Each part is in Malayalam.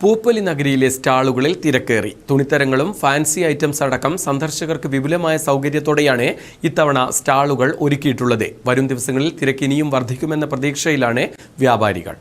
പൂപ്പൊലി നഗരിയിലെ സ്റ്റാളുകളിൽ തിരക്കേറി. തുണിത്തരങ്ങളും ഫാൻസി ഐറ്റംസ് അടക്കം സന്ദർശകർക്ക് വിപുലമായ സൗകര്യത്തോടെയാണ് ഇത്തവണ സ്റ്റാളുകൾ ഒരുക്കിയിട്ടുള്ളത്. വരും ദിവസങ്ങളിൽ തിരക്ക് ഇനിയും വർദ്ധിക്കുമെന്ന പ്രതീക്ഷയിലാണ് വ്യാപാരികൾ.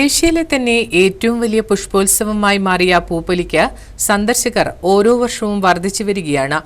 ഏഷ്യയിലെ തന്നെ ഏറ്റവും വലിയ പുഷ്പോത്സവമായി മാറിയ പൂപ്പലിക്ക് സന്ദർശകർ ഓരോ വർഷവും വർദ്ധിച്ചു വരികയാണ്.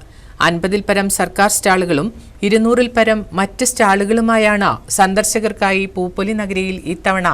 അൻപതിൽ പരം സർക്കാർ സ്റ്റാളുകളും ഇരുന്നൂറിൽ പരം മറ്റ് സ്റ്റാളുകളുമായാണ് സന്ദർശകർക്കായി പൂപ്പൊലി നഗരിയിൽ ഇത്തവണ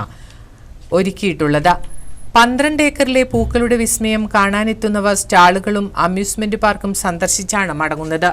ഒരുക്കിയിട്ടുള്ളത്. പന്ത്രണ്ട് ഏക്കറിലെ പൂക്കളുടെ വിസ്മയം കാണാനെത്തുന്നവർ സ്റ്റാളുകളും അമ്യൂസ്മെന്റ് പാർക്കും സന്ദർശിച്ചാണ് മടങ്ങുന്നത്.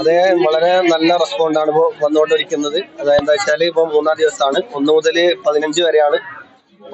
അതെ വളരെ നല്ല റെസ്പോണ്ടാണ് ഇപ്പോൾ വന്നുകൊണ്ടിരിക്കുന്നത്. അതായത് വെച്ചാൽ ഇപ്പോൾ മൂന്നാം ദിവസമാണ്. ഒന്ന് മുതൽ പതിനഞ്ച് വരെയാണ്.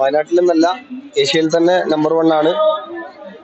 വയനാട്ടിൽ നിന്നല്ല ഏഷ്യയിൽ തന്നെ നമ്പർ വൺ ആണ്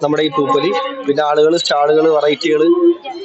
നമ്മുടെ ഈ പൂപ്പൊലി. പിന്നെ ആളുകൾ സ്റ്റാളുകൾ വെറൈറ്റികൾ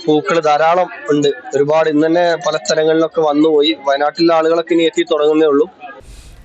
പൂക്കൾ ധാരാളം ഉണ്ട്. ഒരുപാട് ഇന്ന് തന്നെ പല സ്ഥലങ്ങളിലൊക്കെ വന്നുപോയി. വയനാട്ടിലെ ആളുകളൊക്കെ ഇനി എത്തി തുടങ്ങുന്നേ ഉള്ളൂ.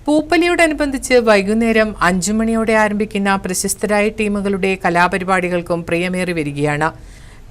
പൂപ്പൊലിയോടനുബന്ധിച്ച് വൈകുന്നേരം അഞ്ചു മണിയോടെ ആരംഭിക്കുന്ന പ്രശസ്തരായ ടീമുകളുടെ കലാപരിപാടികൾക്കും പ്രിയമേറി വരികയാണ്.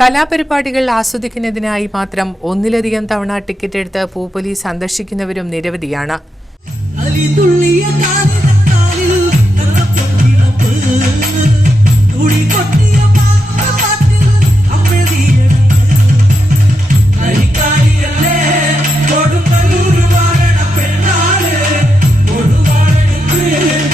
കലാപരിപാടികൾ ആസ്വദിക്കുന്നതിനായി മാത്രം ഒന്നിലധികം തവണ ടിക്കറ്റ് എടുത്ത് പൂപ്പലി സന്ദർശിക്കുന്നവരും നിരവധിയാണ്.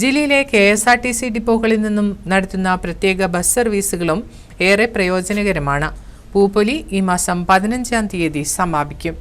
ജില്ലയിലെ K S R T C ഡിപ്പോകളിൽ നിന്നും നടത്തുന്ന പ്രത്യേക ബസ് സർവീസുകളും ഏറെ പ്രയോജനകരമാണ്. പൂപ്പൊലി ഈ മാസം പതിനഞ്ചാം തീയതി സമാപിക്കും.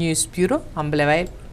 News bureau Ambalavayal.